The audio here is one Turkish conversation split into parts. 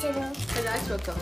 açalım. Hadi aç bakalım.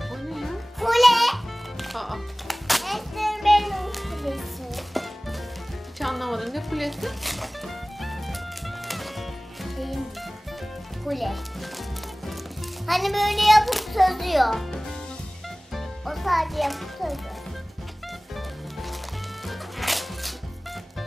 O ne ya? Kule. Aa, Esther benim kulesi. hiç anlamadım. Ne kulesi? Benim kule. Hani böyle yapıp sözüyor. O sadece yapıp sözüyor.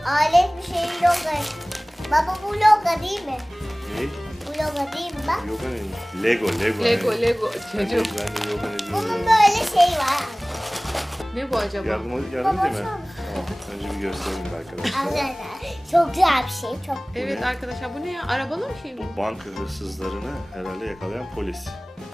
Alet bir şey logo. Baba bu logo değil mi? Ne? Logo değil mi bak? Yoga ne? Lego, Lego. Lego, hani. Lego. Ben de, Çocuk. ben de yoga ne Bunun diyorum. böyle şey var. Ne bu acaba? Yardım, yardım değil mi? Tamam. Önce bir gösterelim de arkadaşlar. Arkadaşlar çok güzel bir şey. Çok Evet ne? arkadaşlar bu ne ya? Arabalı bir şey mi? Bu banka hırsızlarını herhalde yakalayan polis.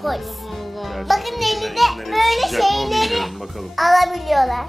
polis. Allah Bakın içinden- elinde böyle mı onu şeyleri- bilmiyorum. Bakalım. Alabiliyorlar.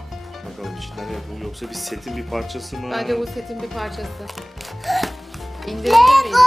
Bakalım içinden ne bu yoksa bir setin bir parçası mı? Bence bu setin bir parçası. İndirebilir Lego, miyim? Lego,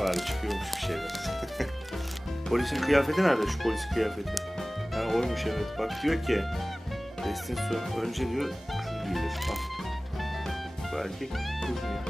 Bari çıkıyormuş bir şeyler. Polisin kıyafeti nerede şu polisin kıyafeti? Ha oymuş evet. Bak diyor ki Destin Su önce diyor şunu giyilir. Bak. Bu erkek kız mı ya?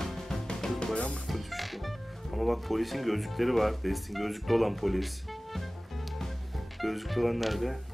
Kız bayan mı polismiş bu? Ama bak polisin gözlükleri var. Destin gözlüklü olan polis. Gözlüklü olan nerede?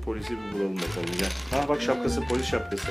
Şu polisi bir bulalım bakalım gel. Ha bak şapkası polis şapkası.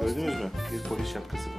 Gördünüz mü? Bir polis şapkası bu.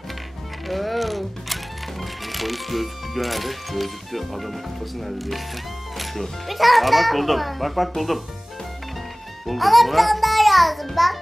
Oo. Tamam, Şimdi polis gözlüklü nerede? Gözlüklü adamın kafası nerede Destin? Şu. Bir tane Aa daha bak buldum. var. Bak bak buldum. Buldum. Ama bir Buna... tane daha yazdım bak.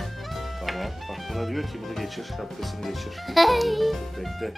Tamam. Bak buna diyor ki bunu geçir. Şapkasını geçir. Bekle.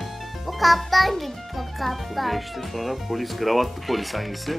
Bu kaptan gibi bu Bu kaptan. geçti. Sonra polis, gravatlı polis hangisi?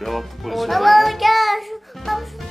Gravatlı polis. Orada. Baba gel şu baba şunu.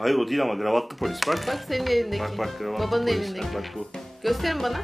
Hayır o değil ama gravatlı polis. Bak. Bak senin elindeki. Bak bak gravatlı Babanın polis. elindeki. Bak bu. Gösterin bana.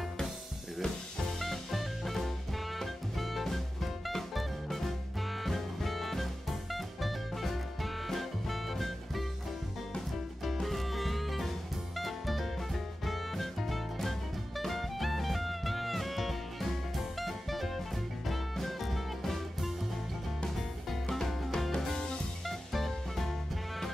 Evet.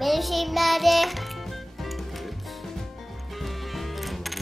Benim şeyim nerede? Evet.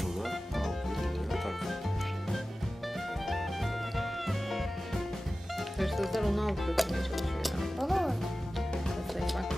Bunu da. Hırsızlar onu alıp götürmeye çalışıyor. ya. Bana mı? Kasaya bak.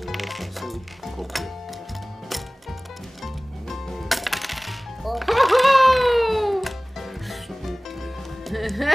Böyle nasıl kokuyor. O. Evet, su gibi.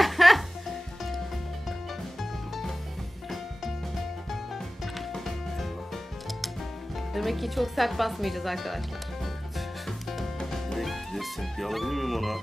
Demek ki çok sert basmayacağız arkadaşlar. Direkt resim. Bir alabilir miyim onu?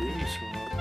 Değil misin onu?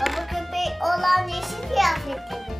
Baba köpeği olan yeşil kıyafetli mi?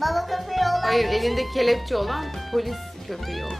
Baba köpeği olan Hayır yeşil- elinde kelepçe olan polis köpeği olan.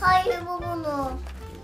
Hayır bu bunu.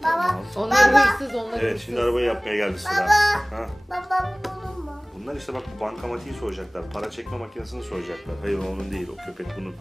Baba, Onlar baba, hırsız onlar Evet hırsız. şimdi arabayı yapmaya geldi sıra. Baba. Ha. baba bu bunun mu? Bunlar işte bak bu bankamatiği soracaklar. Para çekme makinesini soracaklar. Hayır o onun değil. O köpek bunun.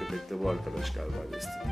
Köpek de bu arkadaş galiba Destin.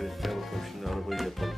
Evet gel bakalım şimdi arabayı yapalım.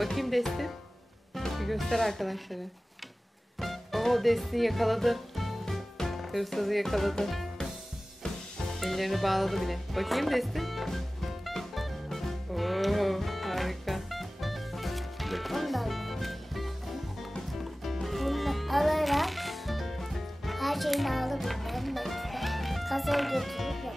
Bakayım Destin. Bir göster arkadaşlara. Oo Destin yakaladı. Hırsızı yakaladı. Ellerini bağladı bile. Bakayım Destin.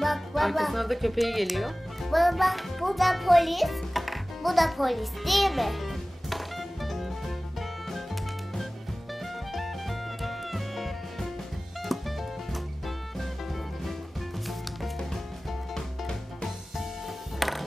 Bak baba. Arkasına da köpeği geliyor. Baba bu da polis. Bu da polis değil mi?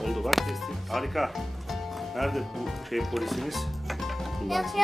Oldu bak kestik. Harika. Nerede bu şey polisimiz? Kullansın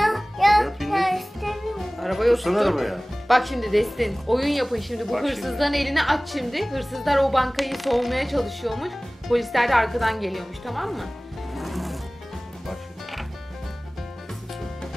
istemiyorum. Arabayı oturtun. arabaya. Bak şimdi Destin oyun yapın şimdi. Bu Bak hırsızların elini aç şimdi. Hırsızlar o bankayı soğumaya çalışıyormuş. Polisler de arkadan geliyormuş tamam mı? Bak şimdi.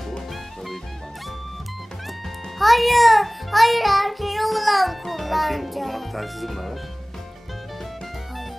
Bu arabayı kullansın. Hayır. Hayır erkeği olan Erkeğin o kullanacağım. zaman telsizi buna ver.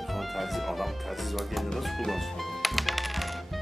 Zaman telsiz, adam telsiz bak elinde nasıl kullansın o zaman?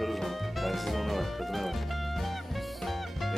Ver o zaman. Telsizi ona ver, kadına ver.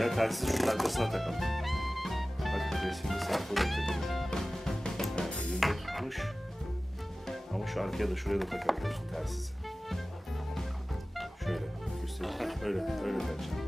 Veya telsizi şunun arkasına takalım. Bak resimde sen burada takılıyor. Yani elinde tutmuş. Ama şu arkaya da şuraya da takabiliyorsun telsizi. Şöyle göstereyim. Öyle, öyle takacağım.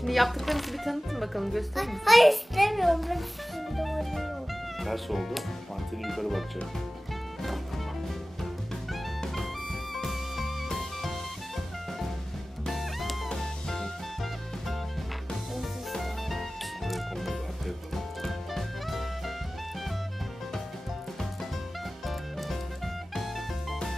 Şimdi yaptıklarınızı bir tanıtın bakalım gösterir Hayır, misin? hayır istemiyorum. Ben üstümde oynuyorum. Ters oldu. Anteni yukarı bakacak.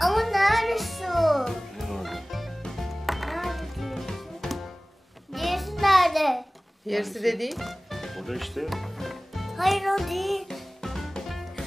Ama nerede şu? Ne oldu? Nerede diyorsun? Diğerisi nerede? Yarısı dediğin. Burada işte Hayır o değil.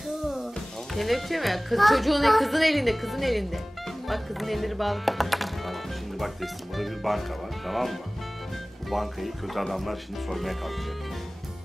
Şu. Kelepçe mi? Kız, çocuğun kızın elinde, kızın elinde. Bak kızın elleri bağlı. Şimdi bak teslim. Burada bir banka var, tamam mı? Bu bankayı kötü adamlar şimdi soymaya kalkacak.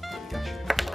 Hadi gel şimdi.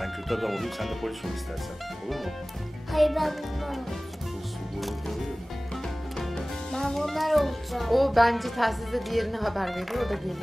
Ben kötü adam olayım, sen de polis ol istersen. Olur mu? Hayır ben bunlar olacağım. Ben bunlar olacağım. O bence telsizde diğerine haber veriyor, o da geliyor.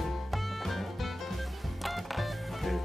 Evet.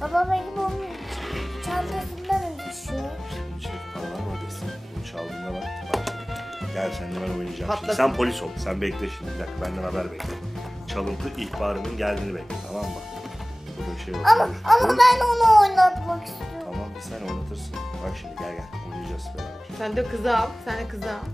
Baba benim onun çantasından mı düşüyor? Paralar var desin. Bunu çaldığında bak. Şimdi. Gel seninle ben oynayacağım. Şimdi Patlasın. sen polis ol. Sen bekle şimdi. Bir dakika benden haber bekle. Çalıntı ihbarının geldiğini bekle tamam mı? Burada bir şey var. Ama ama ben onu oynatmak istiyorum. Tamam bir sen oynatırsın. Bak şimdi gel gel. Oynayacağız beraber. Sen de kızı al, sen de kızı al.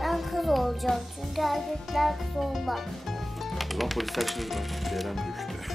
Ben kız olacağım çünkü erkekler kız olmaz. O zaman polisler şimdi Ceren düştü.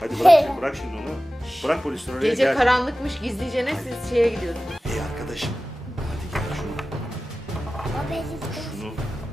Hadi bırak, şimdi, bırak şimdi onu. Bırak polisler oraya Gece gel. karanlıkmış gizlicene siz şeye gidiyorsunuz. Hey arkadaşım. Hadi gel şunu. Ama benim kız. Şunu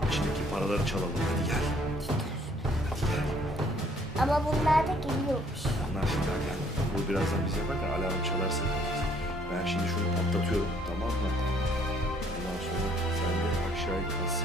içindeki paraları çalalım. Hadi gel. Hadi gel. Ama bunlar da geliyormuş. Onlar şimdi gel. Bu birazdan bize bak alarm çalarsa. Ben şimdi şunu patlatıyorum tamam mı? Ondan sonra sen de aşağıya kas.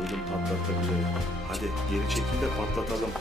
Oydum patlatmak üzere. Hadi geri çekil de patlatalım.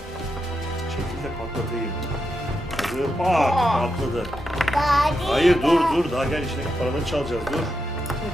Çekil de patlatayım. Hadi bak patladı. Hayır dur dur daha gel içindeki paraları çalacağız dur.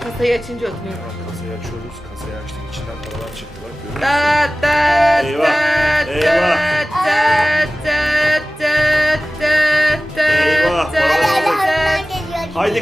Kasayı açınca oturuyorum. Bak kasayı açıyoruz. Kasayı açtık içinden paralar çıktı bak görüyor musun?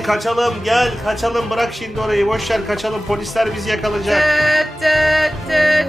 Kaçalım gel kaçalım bırak şimdi orayı boş ver kaçalım polisler bizi yakalayacak. Tat tat tat.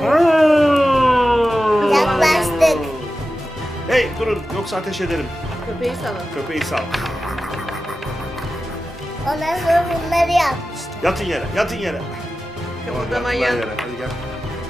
Yaklaştık. Hey durun yoksa ateş ederim. Köpeği salın. Köpeği sal. Ondan sonra bunları yapmıştım. Yatın yere yatın yere. Kımıldamayın. yattılar yere. Hadi gel.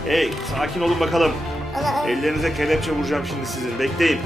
Hey sakin olun bakalım. Ona Ellerinize kelepçe vuracağım şimdi sizin. Bekleyin.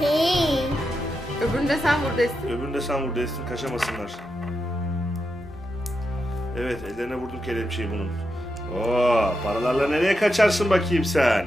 Hey. Öbürünü de sen vur Destin. Öbürünü de sen vur Destin kaçamasınlar. Evet ellerine vurdum kelepçeyi bunun. Oo, paralarla nereye kaçarsın bakayım sen?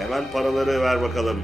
Hemen paraları ver bakalım.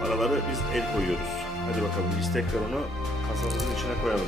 Paraları biz el koyuyoruz. Hadi bakalım biz tekrar onu kasamızın içine koyalım.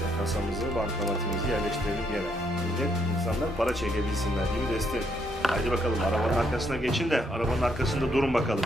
Ve kasamızı, bankomatımızı yerleştirelim gene. Şimdi insanlar para çekebilsinler değil mi Destin? Haydi bakalım arabanın arkasına geçin de arabanın arkasında durun bakalım.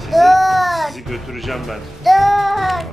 Sizi, Dur. sizi götüreceğim ben. Dur.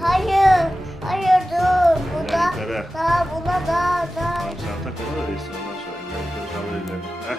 Hayır. Hayır dur. Bu da daha buna daha daha. Tamam sen tak onu da değilsin ondan sonra yukarı kaldır ellerini. Heh.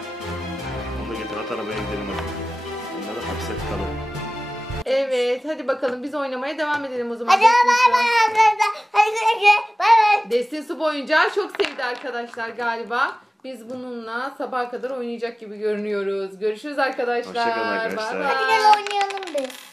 Onu da getir at arabaya gidelim hadi. Onları hapse tıkalım. Evet hadi bakalım biz oynamaya devam edelim o zaman. Hadi bay bay arkadaşlar. Hadi güle güle. Bay bay. Destin su boyunca çok sevdi arkadaşlar galiba. Biz bununla sabaha kadar oynayacak gibi görünüyoruz. Görüşürüz arkadaşlar. Hoşça kalın arkadaşlar. Bay bay. Hadi gel oynayalım biz.